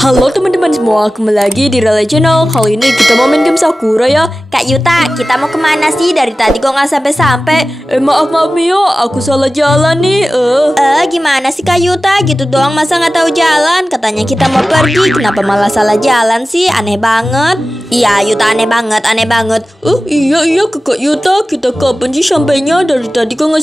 Halo teman-teman semua, kembali lagi di Relay Channel Kali ini kita mau main game Sakura ya Kak Yuta, kita mau ke mana sih? Dari tadi kok nggak sampai-sampai? Eh maaf maaf Mio, aku salah jalan nih Eh, Eh, gimana sih Kak Yuta? Gitu doang masa nggak tahu jalan? Katanya kita mau pergi, kenapa malah salah jalan sih? Aneh banget. Iya, Yuta aneh banget, aneh banget. Oh iya iya kakak Yuta, kita kapan sih sampainya? Dari tadi kok nggak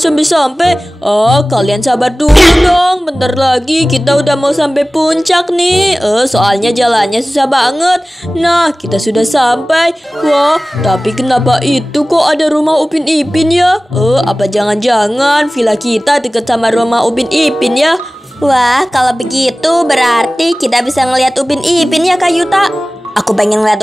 sampai-sampai Ah kalian sabar dulu dong, bentar lagi kita udah mau sampai puncak nih Eh soalnya jalannya susah banget Nah kita sudah sampai Wah tapi kenapa itu kok ada rumah Upin Ipin ya? Eh apa jangan-jangan villa kita deket sama rumah Upin Ipin ya? Wah, kalau begitu berarti kita bisa ngelihat Upin Ipin ya Kak Yuta. Aku pengen ngeliat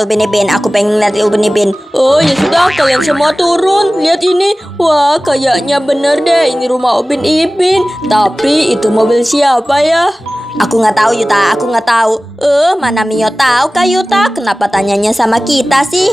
Upin Ipin, aku pengen ngeliat Upin Ipin. Oh ya sudah kalian semua turun Lihat ini Wah kayaknya bener deh Ini rumah Upin Ipin Tapi itu mobil siapa ya Aku nggak tahu Yuta, aku nggak tahu. Eh, mana Mio tahu Kak Yuta? Kenapa tanyanya sama kita sih?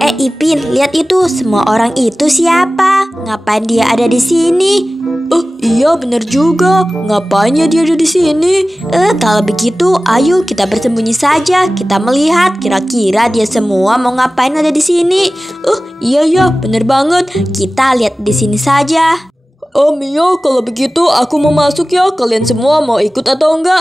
Eh Ipin, lihat itu. Semua orang itu siapa? Ngapain dia ada di sini? Oh iya bener juga Ngapain ya dia ada di sini Eh, kalau begitu, ayo kita bersembunyi saja. Kita melihat kira-kira dia semua mau ngapain ada di sini. Oh iya ya bener banget Kita lihat di sini saja. Oh Mio kalau begitu aku mau masuk ya. Kalian semua mau ikut atau enggak?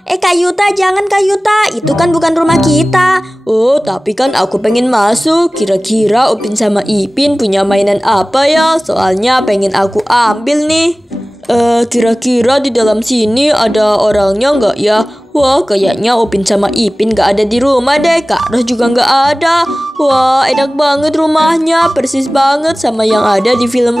Eh Kak Yuta, jangan Kak Yuta. Itu kan bukan rumah kita. Oh tapi kan aku pengen masuk. Kira-kira Upin sama Ipin punya mainan apa ya? Soalnya pengen aku ambil nih. Eh kira-kira di dalam sini ada orangnya enggak ya Wah kayaknya Upin sama Ipin gak ada di rumah deh. Kak Roh juga gak ada. Wah enak banget rumahnya. Persis banget sama yang ada di film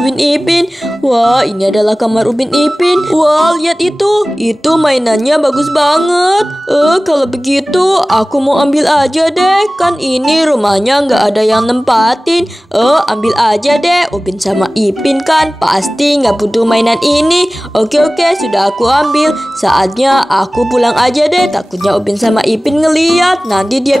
Upin Ipin. Wah ini adalah kamar Upin Ipin. Wah lihat itu. Itu mainannya bagus banget. Eh kalau begitu aku mau ambil aja deh. Kan ini rumahnya gak ada yang nempatin. Eh ambil aja deh. Upin sama Ipin kan Pasti gak butuh mainan ini. Oke oke sudah aku ambil. Saatnya aku pulang aja deh. Takutnya Upin sama Ipin ngeliat. Nanti dia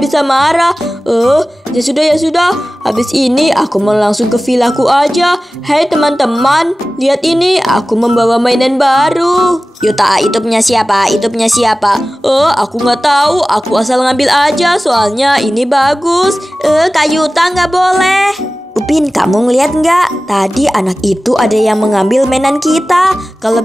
bisa marah. Eh ya sudah ya sudah. Habis ini aku mau langsung ke villaku aja. Hai teman-teman. Lihat ini aku membawa mainan baru. Yuta, itu punya siapa? Itu punya siapa? Eh aku nggak tahu. Aku asal ngambil aja Soalnya ini bagus. Eh, Kak Yuta nggak boleh. Upin, kamu ngeliat nggak? Tadi anak itu ada yang mengambil mainan kita. Kalau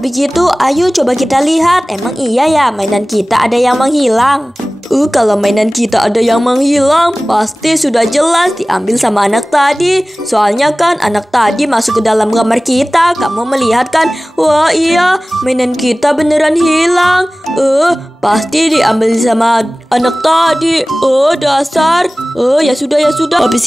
begitu, ayo coba kita lihat. Emang iya ya, mainan kita ada yang menghilang. Eh kalau mainan kita ada yang menghilang Pasti sudah jelas diambil sama anak tadi Soalnya kan anak tadi masuk ke dalam kamar kita Kamu melihat kan Wah iya mainan kita beneran hilang Eh pasti diambil sama anak tadi Oh dasar Oh ya sudah ya sudah Habis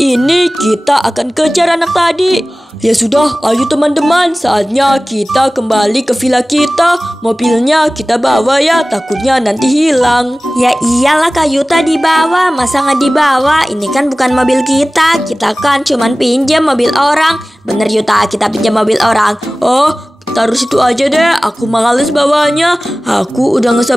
ini kita akan kejar anak tadi Ya sudah, ayo teman-teman, saatnya kita kembali ke villa kita. Mobilnya kita bawa ya, takutnya nanti hilang. Ya iyalah Kak Yuta dibawa, masa nggak dibawa? Ini kan bukan mobil kita, kita kan cuman pinjam mobil orang. Bener Yuta, kita pinjam mobil orang. Oh, taruh situ aja deh, aku males bawanya. Aku udah gak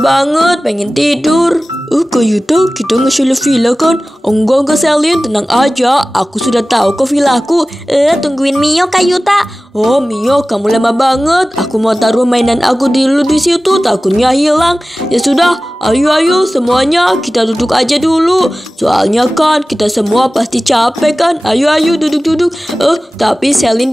banget, pengen tidur. Eh, Kak Yuta, kita nge villa kan? Enggak, enggak Selin, tenang aja. Aku sudah tahu ke villaku. Eh, tungguin Mio Kak Yuta. Oh Mio, kamu lama banget. Aku mau taruh mainan aku dulu di situ, takutnya hilang. Ya sudah, ayo ayo semuanya kita duduk aja dulu. Soalnya kan kita semua pasti capek kan. Ayo ayo duduk-duduk. Eh, tapi Selin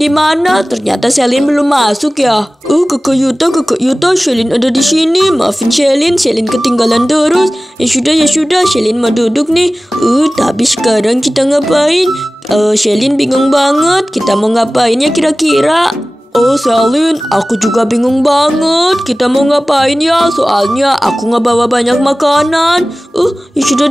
di mana? Ternyata Selin belum masuk ya. Oh, Kakak Yuta, Kakak Yuta, Selin ada di sini. Maafin Selin, Selin ketinggalan terus. Ya sudah, ya sudah, Selin mau duduk nih. Eh, tapi sekarang kita ngapain? Eh, Shelin bingung banget. Kita mau ngapain ya kira-kira? Oh, Selin, aku juga bingung banget. Kita mau ngapain ya? Soalnya aku nggak bawa banyak makanan. Uh, ya sudah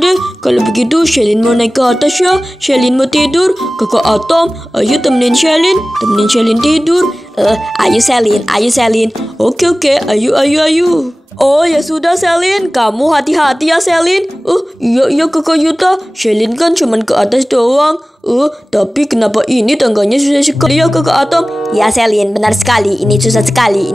deh. Kalau begitu, Shelin mau naik ke atas ya. Shelin mau tidur. Kakak Atom, ayo temenin Shelin. Temenin Shelin tidur. Eh, ayo Selin, ayo Selin. Oke, oke. Ayo, ayo, ayo. Oh ya sudah Selin, kamu hati-hati ya Selin. Uh, iya iya kakak Yuta, Selin kan cuman ke atas doang. Uh, tapi kenapa ini tangganya susah sekali ya kakak Atom? Ya Selin, benar sekali. Ini susah sekali.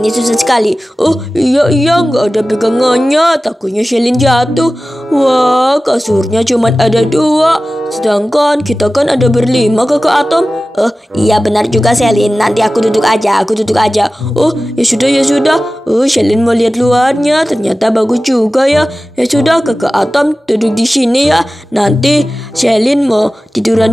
Ini susah sekali. Oh iya iya nggak ada pegangannya takutnya Shelin jatuh Wah kasurnya cuma ada dua Sedangkan kita kan ada berlima kakak Atom Oh iya benar juga Selin. Nanti aku duduk aja. Aku duduk aja. Oh ya sudah ya sudah Oh Shelin mau lihat luarnya ternyata bagus juga ya Ya sudah kakak Atom duduk di sini ya Nanti Shelin mau tiduran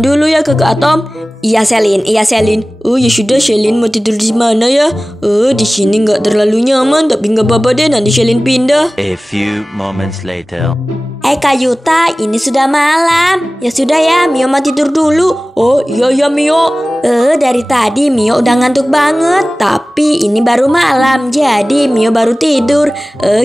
dulu ya kakak Atom Iya Selin, iya Selin. Oh ya sudah Shelin mau tidur di mana ya? Oh di sini nggak terlalu nyaman tapi nggak apa-apa deh nanti Shelin pindah. A few moments later. Eh Kak Yuta, ini sudah malam. Ya sudah ya, Mio mau tidur dulu. Oh iya ya Mio. Eh, dari tadi Mio udah ngantuk banget, tapi ini baru malam, jadi Mio baru tidur. Eh,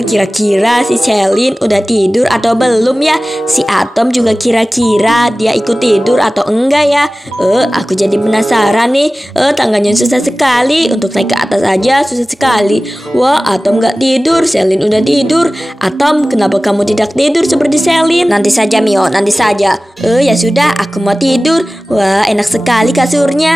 kira-kira si Celine udah tidur atau belum ya? Si Atom juga kira-kira dia ikut tidur atau enggak ya? Eh, aku jadi penasaran nih. Eh, tangganya susah sekali, untuk naik ke atas aja susah sekali. Wah Atom nggak tidur, Celine udah tidur. Atom kenapa kamu tidak tidur seperti Celine? Nanti saja Mio, nanti saja. Eh, ya sudah, aku mau tidur. Wah, enak sekali kasurnya.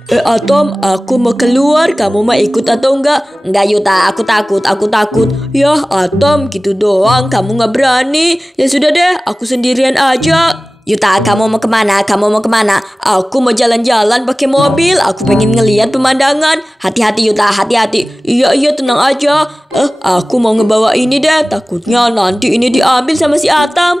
Eh Atom, aku mau keluar, kamu mau ikut atau enggak? Enggak Yuta, aku takut, aku takut. Yah Atom, gitu doang, kamu nggak berani. Ya sudah deh, aku sendirian aja. Yuta, kamu mau ke mana? Kamu mau ke mana? Aku mau jalan-jalan pakai mobil. Aku pengen ngeliat pemandangan. Hati-hati Yuta, hati-hati. Iya iya tenang aja. Eh aku mau ngebawa ini deh. Takutnya nanti ini diambil sama si Atam.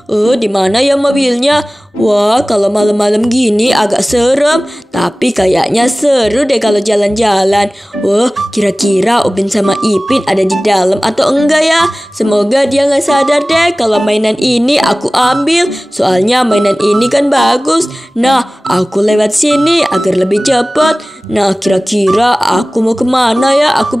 Eh di mana ya mobilnya? Wah kalau malam-malam gini agak serem. Tapi kayaknya seru deh kalau jalan-jalan. Wah kira-kira Upin sama Ipin ada di dalam atau enggak ya? Semoga dia nggak sadar deh kalau mainan ini aku ambil. Soalnya mainan ini kan bagus. Nah, aku lewat sini agar lebih cepat. Nah, kira-kira aku mau ke mana ya? Aku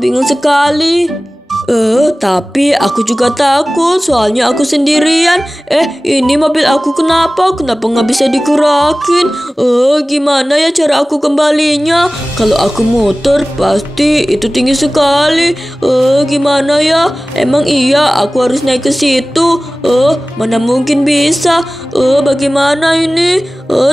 bingung sekali. Eh, tapi aku juga takut soalnya aku sendirian. Eh, ini mobil aku kenapa? Kenapa nggak bisa digerakin? Eh, gimana ya cara aku kembalinya? Kalau aku muter pasti itu tinggi sekali. Eh, gimana ya? Emang iya aku harus naik ke situ? Eh, mana mungkin bisa? Eh, bagaimana ini? Eh,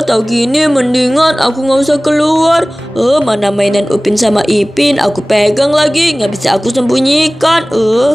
tahu gini mendingan aku nggak usah keluar. Eh, mana mainan Upin sama Ipin? Aku pegang lagi, nggak bisa aku sembunyikan. Eh.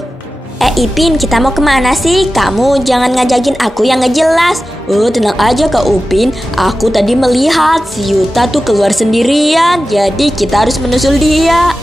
Eh Ipin, kita mau ke mana sih? Kamu jangan ngajakin aku yang nggak jelas. Oh, tenang aja Kak Upin. Aku tadi melihat si Yuta tuh keluar sendirian. Jadi kita harus menyusul dia.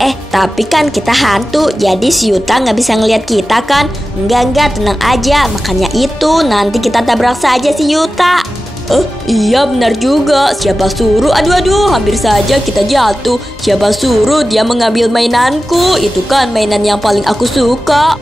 Eh, tapi kan kita hantu, jadi si Yuta nggak bisa ngelihat kita kan? Enggak, enggak, tenang aja. Makanya itu, nanti kita tabrak saja si Yuta. Eh, iya benar juga. Siapa suruh? Aduh, aduh, hampir saja kita jatuh. Siapa suruh dia mengambil mainanku? Itu kan mainan yang paling aku suka.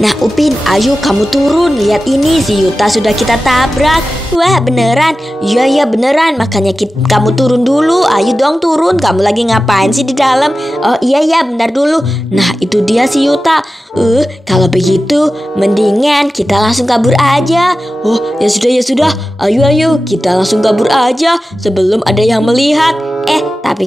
Nah Upin, ayo kamu turun. Lihat ini, si Yuta sudah kita tabrak. Wah beneran? Iya iya beneran. Makanya kita, kamu turun dulu. Ayo dong turun. Kamu lagi ngapain sih di dalam? Oh iya iya bentar dulu. Nah itu dia si Yuta. Eh kalau begitu mendingan kita langsung kabur aja. Oh ya sudah ya sudah. Ayo ayo kita langsung kabur aja sebelum ada yang melihat. Eh, tapi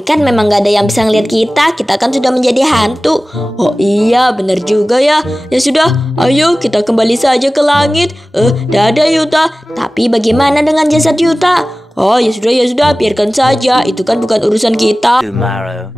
kan memang gak ada yang bisa ngeliat kita. Kita kan sudah menjadi hantu. Oh iya, benar juga ya. Ya sudah, ayo kita kembali saja ke langit. Eh, dadah Yuta. Tapi bagaimana dengan jasad Yuta? Oh ya sudah ya sudah biarkan saja. Itu kan bukan urusan kita. Tomorrow.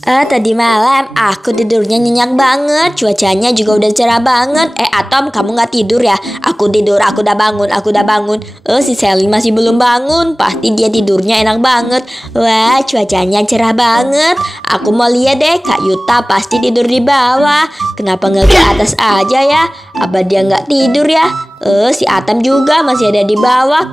Eh tadi malam aku tidurnya nyenyak banget. Cuacanya juga udah cerah banget. Eh Atom kamu nggak tidur ya? Aku tidur aku udah bangun aku udah bangun. Eh si Selin masih belum bangun. Pasti dia tidurnya enak banget. Wah cuacanya cerah banget. Aku mau lihat deh Kak Yuta pasti tidur di bawah. Kenapa nggak ke atas aja ya? Apa dia nggak tidur ya Eh, si Atam juga masih ada di bawah.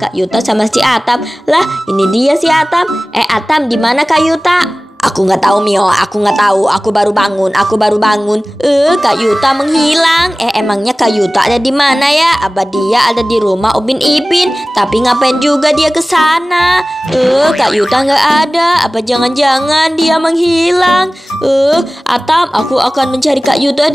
Kak Yuta sama si Atam. Lah, ini dia si Atam. Eh, Atam, di mana Kak Yuta? Aku nggak tahu Mio, aku nggak tahu. Aku baru bangun, aku baru bangun. Eh, Kak Yuta menghilang. Eh, emangnya Kak Yuta ada di mana ya? Apa dia ada di rumah Upin Ipin? Tapi ngapain juga dia ke sana? Eh, Kak Yuta nggak ada. Apa jangan-jangan dia menghilang? Eh, Atam, aku akan mencari Kak Yuta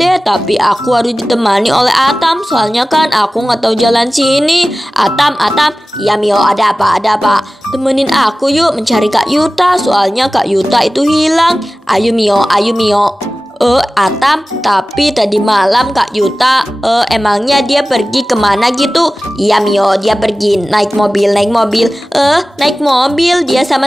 deh. Tapi aku harus ditemani oleh Atam. Soalnya kan aku nggak tahu jalan sini. Atam, Atam. Ya Mio, ada apa? Ada apa? Temenin aku yuk mencari Kak Yuta. Soalnya Kak Yuta itu hilang. Ayo Mio, ayo Mio. Eh, Atam, tapi tadi malam Kak Yuta, eh, emangnya dia pergi ke mana gitu? Iya Mio, dia pergi naik mobil, naik mobil. Eh, naik mobil, dia sama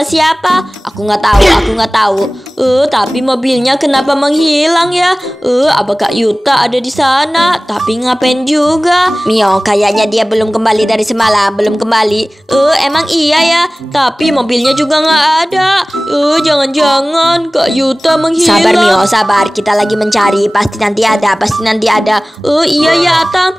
siapa? Aku nggak tahu, aku nggak tahu. Eh, tapi mobilnya kenapa menghilang ya? Eh, apa Kak Yuta ada di sana? Tapi ngapain juga? Mio, kayaknya dia belum kembali dari semalam, belum kembali. Eh, emang iya ya? Tapi mobilnya juga nggak ada. Eh, jangan-jangan Kak Yuta menghilang. Sabar Mio, sabar. Kita lagi mencari. Pasti nanti ada, pasti nanti ada. Eh, iya ya Atam.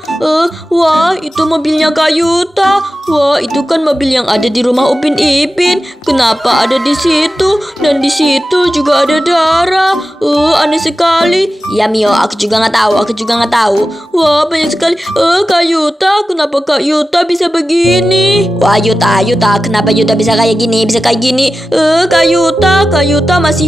Eh, wah, itu mobilnya Kak Yuta. Wah, itu kan mobil yang ada di rumah Upin Ipin. Kenapa ada di situ? Dan di situ juga ada darah. Eh, aneh sekali. Ya Mio, aku juga nggak tahu. Aku juga nggak tahu. Wah, banyak sekali. Eh, Kak Yuta, kenapa Kak Yuta bisa begini? Wah, Yuta, Yuta, kenapa Yuta bisa kayak gini? Bisa kayak gini? Eh, Kak Yuta, Kak Yuta masih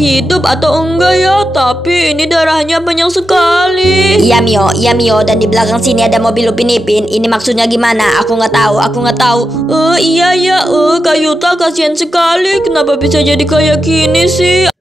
hidup atau enggak ya? Tapi ini darahnya banyak sekali. Iya Mio, iya Mio. Dan di belakang sini ada mobil Upin Ipin. Ini maksudnya gimana? Aku nggak tahu, aku nggak tahu. Eh, iya ya. Eh, Kak Yuta kasihan sekali. Kenapa bisa jadi kayak gini sih?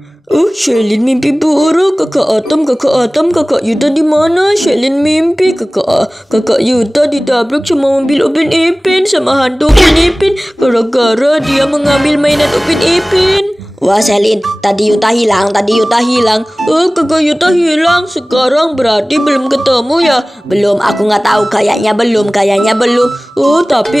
Oh, Shelin mimpi buruk. Kakak Atom, kakak Atom, kakak Yuta di mana? Shelin mimpi kakak kakak Yuta ditabrak sama mobil Upin Ipin sama hantu Upin Ipin gara-gara dia mengambil mainan Upin Ipin. Wah Selin, tadi Yuta hilang, tadi Yuta hilang. Eh, kakak Yuta hilang. Sekarang berarti belum ketemu ya? Belum, aku nggak tahu. Kayaknya belum, kayaknya belum. Oh, tapi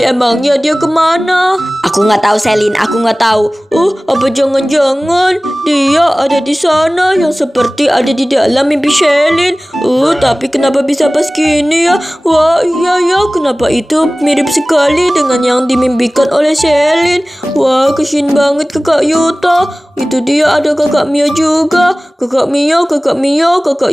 emangnya dia ke mana? Aku nggak tahu Selin, aku nggak tahu. Oh, apa jangan-jangan dia ada di sana yang seperti ada di dalam mimpi Shelin? Oh, tapi kenapa bisa pas gini ya? Wah, iya ya, kenapa itu mirip sekali dengan yang dimimpikan oleh Shelin? Wah, kesian banget kakak Yuta. Itu dia ada kakak Mia juga. Kakak Mia, kakak Mia, kakak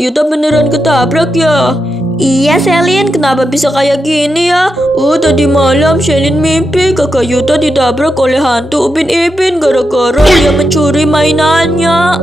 Yuta beneran ketabrak ya? Iya Selin, kenapa bisa kayak gini ya? Oh, tadi malam Selin mimpi kakak Yuta ditabrak oleh hantu Upin Ipin gara-gara dia mencuri mainannya.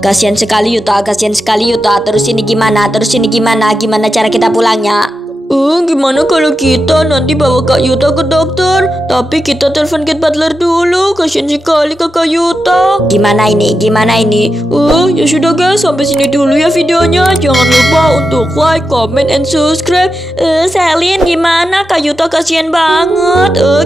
Kasihan sekali Yuta, kasihan sekali Yuta. Terus ini gimana? Terus ini gimana? Gimana cara kita pulangnya? Eh, gimana kalau kita nanti bawa Kak Yuta ke dokter? Tapi kita telepon Kit Butler dulu. Kasihan sekali Kakak Yuta. Gimana ini? Gimana ini? Eh, ya sudah guys, sampai sini dulu ya videonya. Jangan lupa untuk like, comment, and subscribe. Eh, Selin, gimana? Kak Yuta kasihan banget. Eh,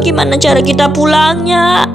gimana cara kita pulangnya?